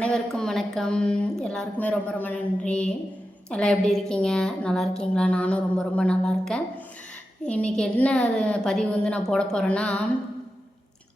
அனைவருக்கும் வணக்கம். எல்லாருக்குமே ரொம்ப ரொம்ப நன்றி. எல்லாம் எப்படி இருக்கீங்க? நல்லா இருக்கீங்களா? நானும் ரொம்ப ரொம்ப நல்லா இருக்கேன். இன்றைக்கி என்ன அது பதிவு வந்து நான் போட போகிறேன்னா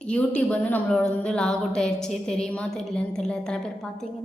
யூடியூப் வந்து நம்மளோட வந்து லாக் அவுட் ஆயிடுச்சு. தெரியுமா? தெரியலன்னு தெரில எத்தனை பேர் பார்த்தீங்க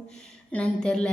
என்னன்னு தெரில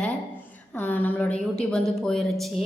நம்மளோட யூடியூப் வந்து போயிடுச்சு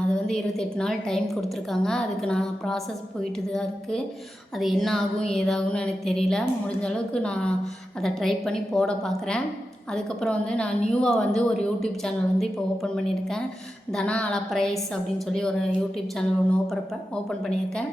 அது வந்து இருபத்தெட்டு நாள் டைம் கொடுத்துருக்காங்க. அதுக்கு நான் ப்ராசஸ் போயிட்டு தான் இருக்குது அது என்ன ஆகும் ஏதாகும்னு எனக்கு தெரியல. முடிஞ்ச அளவுக்கு நான் அதை ட்ரை பண்ணி போட பார்க்குறேன் அதுக்கப்புறம் வந்து நான் நியூவாக வந்து ஒரு யூடியூப் சேனல் வந்து இப்போ ஓப்பன் பண்ணியிருக்கேன். தனா அலா ப்ரைஸ் அப்படின்னு சொல்லி ஒரு யூடியூப் சேனல் ஒன்று ஓப்பன் ஓப்பன் பண்ணியிருக்கேன்.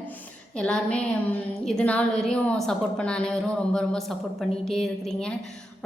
எல்லாருமே இது நாள் வரையும் சப்போர்ட் பண்ண அனைவரும் ரொம்ப ரொம்ப சப்போர்ட் பண்ணிக்கிட்டே இருக்கிறீங்க.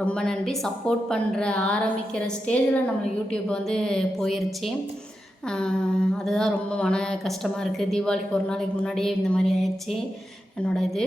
ரொம்ப நன்றி. சப்போர்ட் பண்ணுற ஆரம்பிக்கிற ஸ்டேஜில் நம்ம யூடியூப் வந்து போயிருச்சு. அதுதான் ரொம்ப மன கஷ்டமாக இருக்குது தீபாவளிக்கு ஒரு நாளைக்கு முன்னாடியே இந்த மாதிரி ஆயிடுச்சு என்னோட இது.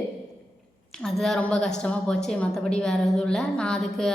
அதுதான் ரொம்ப கஷ்டமாக போச்சு. மற்றபடி வேறு எதுவும் இல்லை. நான் அதுக்கு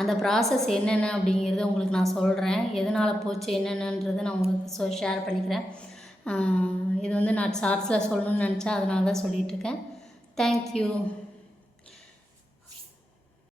அந்த ப்ராசஸ் என்னென்ன அப்படிங்கிறத உங்களுக்கு நான் சொல்கிறேன் எதனால் போச்சு என்னென்னன்றதை நான் உங்களுக்கு சொ ஷேர் பண்ணிக்கிறேன். இது வந்து நான் ஷார்ட்ஸில் சொல்லணும்னு நினச்சேன். அதனால தான் சொல்லிகிட்ருக்கேன் தேங்க்யூ